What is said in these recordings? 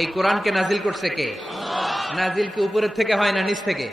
এই কোরআনকে নাজিল করছে কে? নাজিল কি উপরের থেকে হয় না নিচ থেকে?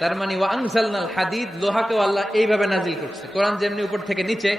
তার মানে ওয়াংসালনাল হাদিদ, লোহাকেও আল্লাহ এইভাবে নাজিল করছে। কোরআন যেমনি উপর থেকে নিচে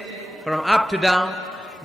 ফ্রম আপ টু ডাউন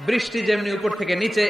বৃষ্টি যেমনি উপর থেকে নিচে,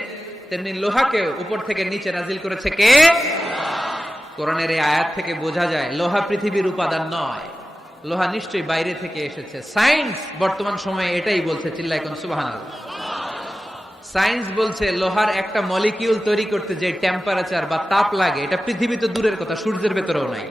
তেমনি লোহাকে উপর থেকে নিচে নাজিল করেছে কে? কোরআনের এই আয়াত থেকে বোঝা যায়, লোহা পৃথিবীর উপাদান নয়। লোহা নিশ্চয়ই বাইরে থেকে এসেছে। সায়েন্স বর্তমান সময়ে এটাই বলছে চিল্লাই কোন সুবাহান সায়েন্স বলছে লোহার একটা মলিকিউল তৈরি করতে যে টেম্পারেচার বা তাপ লাগে, এটা পৃথিবী তো দূরের কথা, সূর্যের ভেতরেও নাই।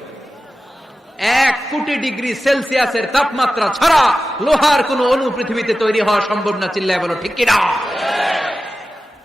এক কোটি ডিগ্রি সেলসিয়াসের তাপমাত্রা ছাড়া লোহার কোন অণু পৃথিবীতে তৈরি হওয়া সম্ভব না, চিল্লায় বলো, ঠিক কিনা?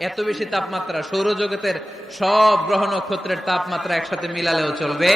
এত বেশি তাপমাত্রা, সৌরজগতের সব গ্রহ নক্ষত্রের তাপমাত্রা একসাথে মিলালেও চলবে?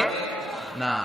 না।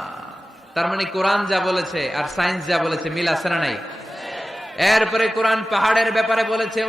তার মানে কোরআন যা বলেছে আর সায়েন্স যা বলেছে মিল আছে না নাই? এরপরে কোরআন পাহাড়ের ব্যাপারে বলেছে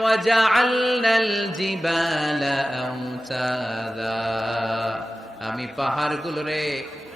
আমি পাহাড়গুলোরে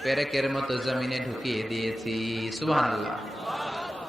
পেরেকের মতো জমিনে ঢুকিয়ে দিয়েছি। সুবহানাল্লাহ।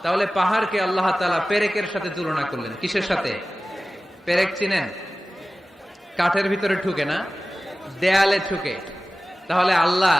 তাহলে পাহাড়কে আল্লাহ তালা পেরেকের সাথে তুলনা করলেন। কিসের সাথে? পেরেক চিনেন? কাঠের ভিতরে ঠুকে না? দেয়ালে ঠুকে তাহলে আল্লাহ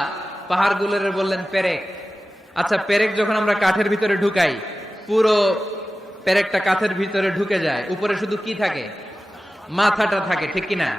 পাহাড়গুলোরে বললেন, পেরেক। আচ্ছা পেরেক যখন আমরা কাঠের ভিতরে ঢুকাই, পুরো পেরেকটা কাঠের ভিতরে ঢুকে যায়, উপরে শুধু কি থাকে? মাথাটা থাকে, ঠিক কিনা?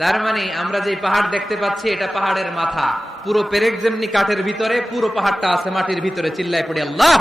তার মানে আমরা যে পাহাড় দেখতে পাচ্ছি, এটা পাহাড়ের মাথা। পুরো পেরেক যেমনি কাঠের ভিতরে, পুরো পাহাড়টা আছে মাটির ভিতরে, চিল্লায় পড়ে, আল্লাহ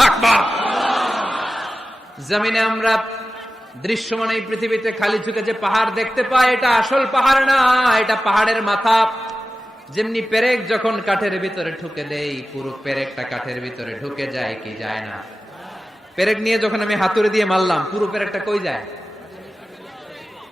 জমিনে আমরা দৃশ্যমান এই পৃথিবীতে খালি চুকে যে পাহাড় দেখতে পাই, এটা আসল পাহাড় না, এটা পাহাড়ের মাথা। যেমনি পেরেক যখন কাঠের ভিতরে ঢুকে দেয় পুরো পেরেকটা কাঠের ভিতরে ঢুকে যায়, কি যায় না। পেরেক নিয়ে যখন আমি হাতুড়ে দিয়ে মারলাম, পুরো পেরেকটা কই যায়?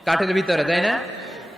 কাঠের ভিতরে, তাই না?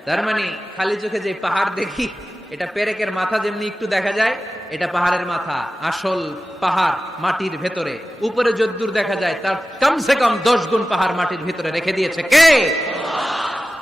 তার মানে খালি চোখে যে পাহাড় দেখি, এটা পেরেকের মাথা যেমনি একটু দেখা যায়, এটা পাহাড়ের মাথা, আসল পাহাড় মাটির ভেতরে। উপরে যদ্দূর দেখা যায়, তার কমসে কম দশ গুণ পাহাড় মাটির ভিতরে রেখে দিয়েছে। কে?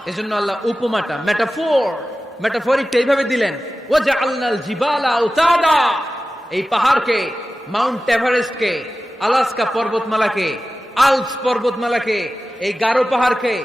এজন্য আল্লাহ উপমাটা মেটাফোর মেটাফোরিকটা এইভাবে দিলেন। ও যে আল্লাহ জিবালা উতাদা এই পাহাড়কে, মাউন্ট এভারেস্টকে আলাস্কা পর্বতমালাকে, আলপস পর্বতমালাকে, এই গারো পাহাড়কে,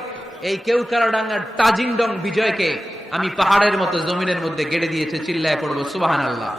এই কেউকারাডাঙ্গার তাজিংডং বিজয়কে আমি পাহাড়ের মতো জমিনের মধ্যে গেড়ে দিয়েছে, চিল্লায় পড়ব সুবাহান আল্লাহ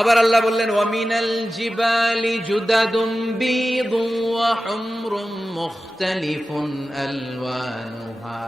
আবার আল্লাহ বললেন, ওয়ামিনাল জিবালি জুদাদুম বিদুম ওয়া হুমরুম মুখতালিফুন আলওয়ানুহা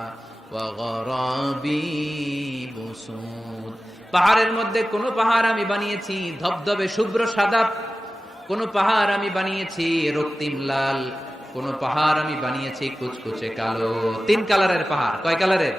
ওয়া গরাবিবু সুদ পাহাড়ের মধ্যে কোন পাহাড় আমি বানিয়েছি, ধবধবে শুভ্র সাদা কোন পাহাড় আমি বানিয়েছি রক্তিম লাল, কোন পাহাড় আমি বানিয়েছি কুচকুচে কালো। তিন কালারের পাহাড়, কয় কালারের?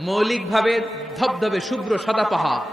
মৌলিকভাবে ধবধবে, শুভ্র সাদা পাহাড়,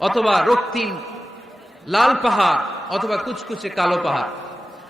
অথবা রক্তিম লাল পাহাড়, অথবা কুচকুচে কালো পাহাড়।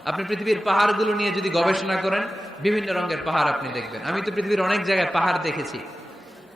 আপনি পৃথিবীর পাহাড়গুলো নিয়ে যদি গবেষণা করেন, বিভিন্ন রঙের পাহাড় আপনি দেখবেন। আমি তো পৃথিবীর অনেক জায়গায় পাহাড় দেখেছি।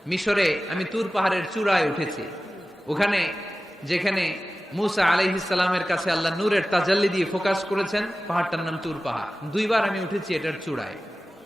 মিশরে আমি তুর পাহাড়ের চূড়ায় উঠেছি। ওখানে, যেখানে মুসা আলাইহিসালামের কাছে আল্লাহ নূরের তাজাল্লি দিয়ে ফোকাস করেছেন, পাহাড়টার নাম তুর পাহাড়। দুইবার আমি উঠেছি এটার চূড়ায়।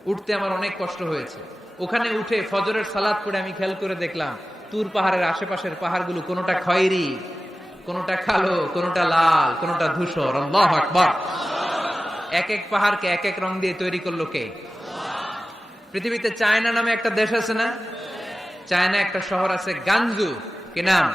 উঠতে আমার অনেক কষ্ট হয়েছে। ওখানে উঠে ফজরের সালাদ পড়ে আমি খেয়াল করে দেখলাম, তুর পাহাড়ের আশেপাশের পাহাড়গুলো কোনোটা খয়েরি, কোনোটা কালো, কোনোটা লাল, কোনোটা ধূসর। আল্লাহ এক এক পাহাড়কে এক এক রং দিয়ে তৈরি করল কে? পৃথিবীতে চায়না নামে একটা দেশ আছে না? চায়না একটা শহর আছে গাঞ্জু কি নাম?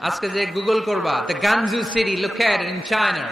আজকে যে গুগল করবা the Guangzhou city located in China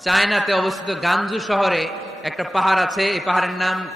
চায়নাতে অবস্থিত গানজু শহরে একটা পাহাড় আছে, এই পাহাড়ের নাম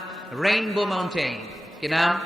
রেইনবো মাউন্টেন কি নাম?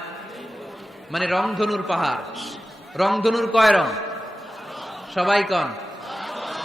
মানে রংধনুর পাহাড়। রংধনুর কয় রং? সবাই কন।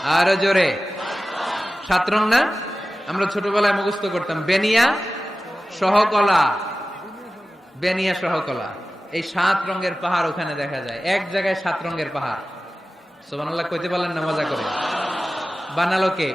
আরও জোরে। সাত রং না? আমরা ছোটবেলায় মুখস্থ করতাম। বেনিয়া সহকলা বেনিয়া সহকলা এই সাত রঙের পাহাড় ওখানে দেখা যায়। এক জায়গায় সাত রঙের পাহাড়। সোমানাল্লাহ কইতে পারলেন না, মজা করে। বানালো কে?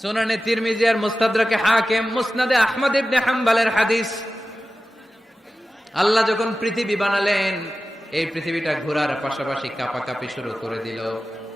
সোনানে তিরমিজি আর মুস্তাদরাকে হাকিম, মুসনাদে আহমদ ইবনে হাম্বালের হাদিস। আল্লাহ যখন পৃথিবী বানালেন, এই পৃথিবীটা ঘোরার পাশাপাশি কাপাকাপি শুরু করে দিল।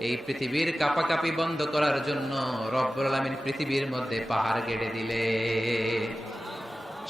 এই পৃথিবীর কাপাকাপি বন্ধ করার জন্য রব্বুল পৃথিবীর মধ্যে পাহাড় গেড়ে দিলে।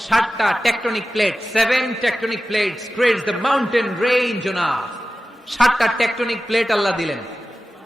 সাতটা tectonic plate seven tectonic plate creates the mountain range on সাতটা টেকটনিক প্লেট আল্লাহ দিলেন।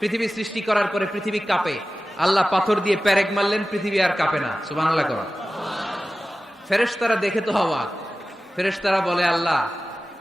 পৃথিবী সৃষ্টি করার পরে পৃথিবী কাঁপে। আল্লাহ পাথর দিয়ে প্যারেক মারলেন, পৃথিবী আর কাঁপে না। সুবহানাল্লাহ কর। ফেরেশতারা দেখে তো অবাক। ফেরেশতারা বলে, আল্লাহ,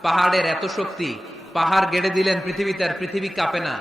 পাহাড়ের এত শক্তি, পাহাড় গেড়ে দিলেন পৃথিবীতে আর পৃথিবী কাঁপে না।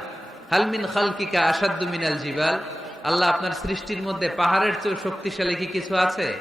হালমিন খালকিকা আসাদ্দু মিনাল জিবাল? আল্লাহ, আপনার সৃষ্টির মধ্যে পাহাড়ের চেয়েও শক্তিশালী কি কিছু আছে?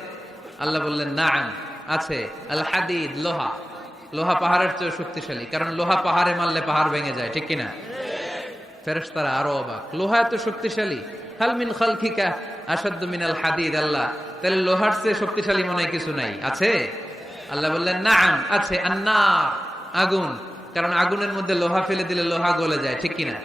আল্লাহ বললেন না আছে, আল লোহা। লোহা পাহাড়ের চেয়ে শক্তিশালী, কারণ লোহা পাহাড়ে মারলে পাহাড় ভেঙে যায়, ঠিক কিনা? ফেরেশতারা আরও অবাক, লোহা এত শক্তিশালী হালমিন খালকিকা আসাদ্দ মিনাল হাদিদ, আল্লাহ, তাহলে লোহার চেয়ে শক্তিশালী মনে কিছু নাই, আছে? আল্লাহ বললেন না আছে আন্না আগুন, কারণ আগুনের মধ্যে লোহা ফেলে দিলে লোহা গলে যায়, ঠিক কিনা?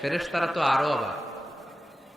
ফেরেশতারা তো আরও অবাক,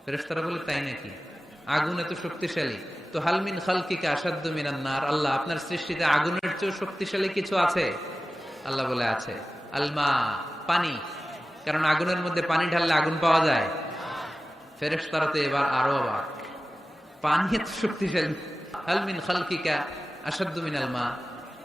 ফেরেশতারা বলে, তাই নাকি? আগুন এত শক্তিশালী তো হালমিন খালকিকা আসাদ্দ মিনান নার আল্লাহ, আপনার সৃষ্টিতে আগুনের চেয়েও শক্তিশালী কিছু আছে? আল্লাহ বলে আছে, আলমা, পানি। কারণ আগুনের মধ্যে পানি ঢাললে আগুন পাওয়া যায়। ফেরেস তারা তো এবার আরও অবাক। পানি এত শক্তিশালী। আলমিন খালকিকা আসাদ্দ মিনাল মা।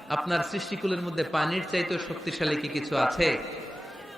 আপনার সৃষ্টিকুলের মধ্যে পানির চাইতেও শক্তিশালী কি কিছু আছে?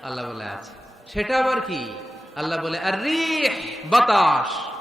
আল্লাহ বলে আছে। সেটা আবার কি? আল্লাহ বলে আর রিহ বাতাস।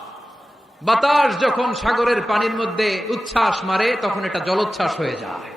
বাতাস যখন সাগরের পানির মধ্যে উচ্ছ্বাস মারে, তখন এটা জলোচ্ছ্বাস হয়ে যায়।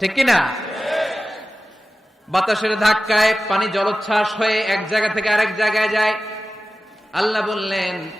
ঠিক কিনা? বাতাসের ধাক্কায় পানি জলোচ্ছ্বাস হয়ে এক জায়গা থেকে আরেক জায়গায় যায়। আল্লাহ বললেন,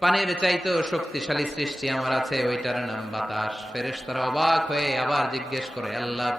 পানির চাইতো শক্তিশালী সৃষ্টি আমার আছে, ওইটার নাম বাতাস। ফেরেশ তারা অবাক হয়ে আবার জিজ্ঞেস করে, আল্লাহ,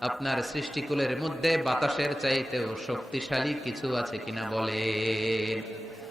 আপনার সৃষ্টিকুলের মধ্যে বাতাসের চাইতেও শক্তিশালী কিছু আছে কিনা বলে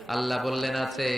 আল্লাহ বললেন, আছে।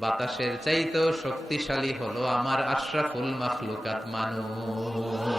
বাতাসের চাইতেও শক্তিশালী হলো আমার আশরাফুল মাখলুকাত মানুষ।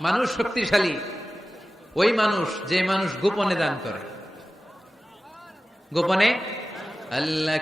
মানুষ শক্তিশালী। ওই মানুষ যে মানুষ গোপনে দান করে। গোপনে? আল্লাহ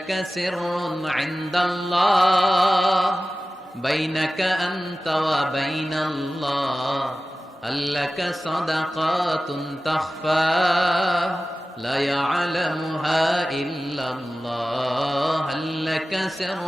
بينك أنت وبين الله ألك صدقات تخفى لا يعلمها إلا الله هل لك سر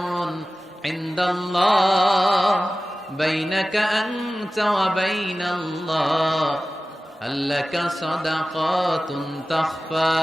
عند الله بينك أنت وبين الله هل لك صدقات تخفى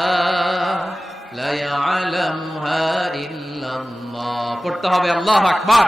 لا يعلمها إلا الله পড়তে হবে আল্লাহ আকবার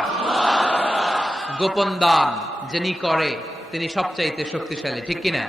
গোপন দান যিনি করে তিনি সবচাইতে শক্তিশালী ঠিক কিনা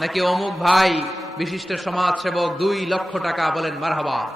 নাকি অমুক ভাই বিশিষ্ট সমাজ সেবক দুই লক্ষ টাকা বলেন, মারহাবা।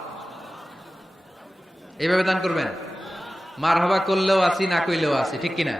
এইভাবে দান করবেন? মারহাবা করলেও আছি, না কইলেও আছি, ঠিক কিনা?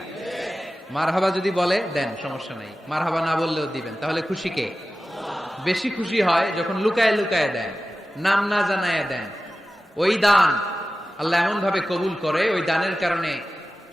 মারহাবা যদি বলে, দেন, সমস্যা নাই। মারহাবা না বললেও দিবেন। তাহলে খুশি কে? বেশি খুশি হয় যখন লুকায় লুকায় দেন, নাম না জানায় দেন। ওই দান আল্লাহ এমন ভাবে কবুল করে, ওই দানের কারণে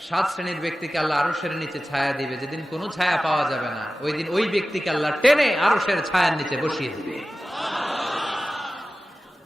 সাত শ্রেণির ব্যক্তিকে আল্লাহ আরও সের নিচে ছায়া দিবে। যেদিন কোনো ছায়া পাওয়া যাবে না, ওই দিন ওই ব্যক্তিকে আল্লাহ টেনে আরও সের ছায়ার নিচে বসিয়ে দিবে।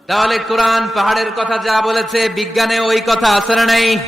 তাহলে কোরআন পাহাড়ের কথা যা বলেছে, বিজ্ঞানে ওই কথা আছে না নাই?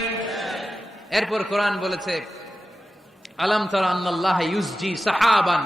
এরপর কোরআন বলেছে, আলম সাহাবান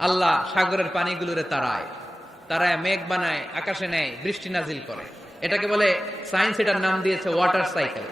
আল্লাহ সাগরের পানিগুলোরে তারায়। তারায় মেঘ বানায়, আকাশে নেয়, বৃষ্টি নাজিল করে। এটাকে বলে সায়েন্স এটার নাম দিয়েছে ওয়াটার সাইকেল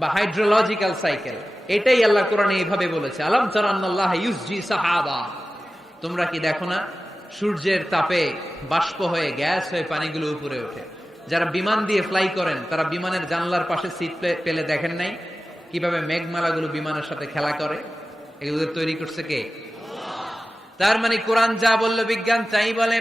বা হাইড্রোলজিক্যাল সাইকেল। এটাই আল্লাহ কোরআনে এইভাবে বলেছে, আলম তারান্নাল্লাহ ইউসজি সাহাবা। তোমরা কি দেখো না, সূর্যের তাপে বাষ্প হয়ে, গ্যাস হয়ে পানিগুলো উপরে ওঠে। যারা বিমান দিয়ে ফ্লাই করেন, তারা বিমানের জানলার পাশে সিট পেলে দেখেন নাই কীভাবে মেঘমালাগুলো বিমানের সাথে খেলা করে? এগুলো তৈরি করছে কে? তার মানে কোরআন যা বলল বিজ্ঞান তাই বলে।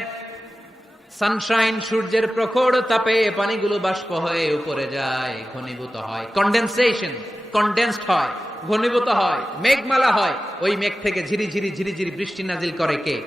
সানশাইন সূর্যের প্রখর তাপে পানিগুলো বাষ্প হয়ে উপরে যায়, ঘনীভূত হয়। কন্ডেনসেশন কন্ডেন্সড হয়, ঘনীভূত হয়, মেঘমালা হয়। ওই মেঘ থেকে ঝিরি ঝিরি ঝিরি ঝিরি বৃষ্টি নাজিল করে কে?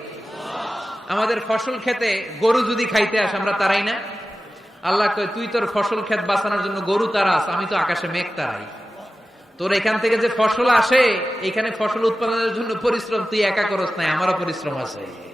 আমাদের ফসল খেতে গরু যদি খাইতে আস, আমরা তারাই না। আল্লাহ কয়, তুই তোর ফসল ক্ষেত বাঁচানোর জন্য গরু তারাস আমি তো আকাশে মেঘ তারাই। তোর এখান থেকে যে ফসল আসে, এখানে ফসল উৎপাদনের জন্য পরিশ্রম, তুই একা করস নাই, আমারও পরিশ্রম আছে।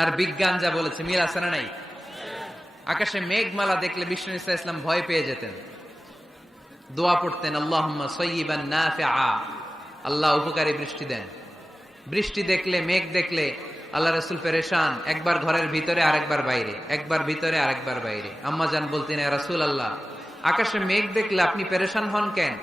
আর বিজ্ঞান যা বলেছে, মিল আছে না নাই? আকাশে মেঘমালা দেখলে বিষ্ণু ইসা ইসলাম ভয় পেয়ে যেতেন। দোয়া পড়তেন আল্লাহ সৈবান আল্লাহ উপকারী বৃষ্টি দেন। বৃষ্টি দেখলে, মেঘ দেখলে আল্লাহ রসুল পেরেশান, একবার ঘরের ভিতরে, আরেকবার বাইরে। একবার ভিতরে, আরেকবার বাইরে। আম্মা জান বলতেন রাসুল আল্লাহ আকাশে মেঘ দেখলে আপনি পেরেশান হন কেন?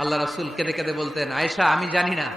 আল্লাহ রসুল কেঁদে কেঁদে বলতেন আয়সা আমি জানি না।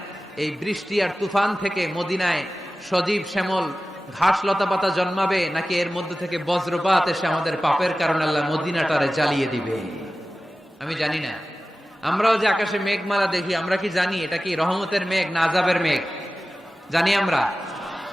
এই বৃষ্টি আর তুফান থেকে মদিনায় সজীব, শ্যামল ঘাস লতা পাতা জন্মাবে, নাকি এর মধ্যে থেকে বজ্রপাত এসে আমাদের পাপের কারণে আল্লাহ মদিনাটারে জ্বালিয়ে দিবে? আমি জানি না। আমরাও যে আকাশে মেঘমালা দেখি, আমরা কি জানি? এটা কি রহমতের মেঘ না আজাবের মেঘ? জানি আমরা।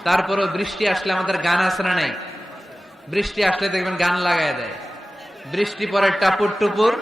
তারপরও বৃষ্টি আসলে আমাদের গান আসে না নাই? বৃষ্টি আসলে দেখবেন গান লাগায় দেয়। বৃষ্টি পরে টাপুর টুপুর,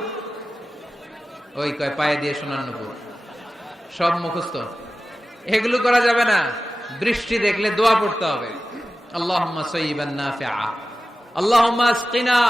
ওই কয় পায়ে দিয়ে শোনার নুপুর। সব মুখস্থ। এগুলো করা যাবে না। বৃষ্টি দেখলে দোয়া পড়তে হবে। আল্লাহুম্মা সাইয়িবান নাফিআ। আল্লাহুম্মা আসকিনা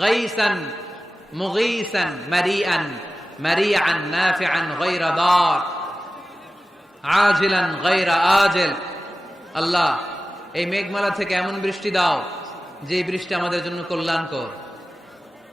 গাইসান মুগীসান মারিআন মারিআন নাফিআন গায়রা দার আল্লাহ, এই মেঘমালা থেকে এমন বৃষ্টি দাও যে বৃষ্টি আমাদের জন্য কল্যাণকর।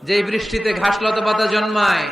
যে বৃষ্টিতে ঘাস লতা পাতা জন্মায়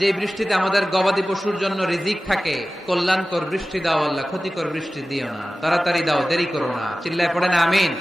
যে বৃষ্টিতে আমাদের গবাদি পশুর জন্য রিজিক থাকে, কল্যাণকর বৃষ্টি দাও আল্লাহ, ক্ষতিকর বৃষ্টি দিও না, তাড়াতাড়ি দাও, দেরি করো না। চিল্লায় পড়ে না, আমিন?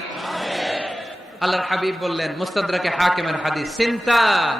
আল্লাহর হাবিব বললেন, মুস্তাদরাকে হাকিমের হাদিস, সিনতান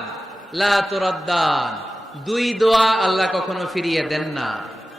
দুই দোয়া আল্লাহ কখনো ফিরিয়ে দেন না।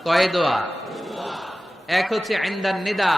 কয় দোয়া? এক হচ্ছে, ইন্দান নিদা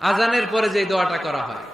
আজানের পরে যে দোয়াটা করা হয়।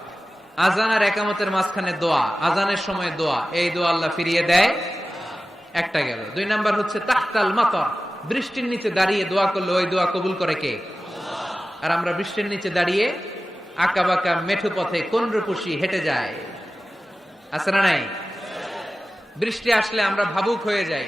আজান আর একামতের মাঝখানে দোয়া, আজানের সময় দোয়া, এই দোয়া আল্লাহ ফিরিয়ে দেয়। একটা গেল। দুই নাম্বার হচ্ছে, তাহতাল মাতর বৃষ্টির নিচে দাঁড়িয়ে দোয়া করলে ওই দোয়া কবুল করে কে? আর আমরা বৃষ্টির নিচে দাঁড়িয়ে আঁকা বাঁকা মেঠো পথে কোন রূপসী হেঁটে যায়? আছে না নাই? বৃষ্টি আসলে আমরা ভাবুক হয়ে যাই।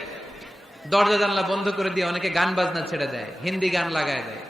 দরজা জানলা বন্ধ করে দিয়ে অনেকে গান বাজনা ছেড়ে দেয়, হিন্দি গান লাগায় দেয়।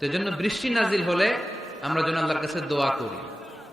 তো জন্য বৃষ্টি নাজিল হলে আমরা যেন আল্লাহর কাছে দোয়া করি।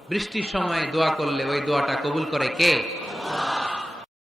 বৃষ্টির সময় দোয়া করলে ওই দোয়াটা কবুল করে কে?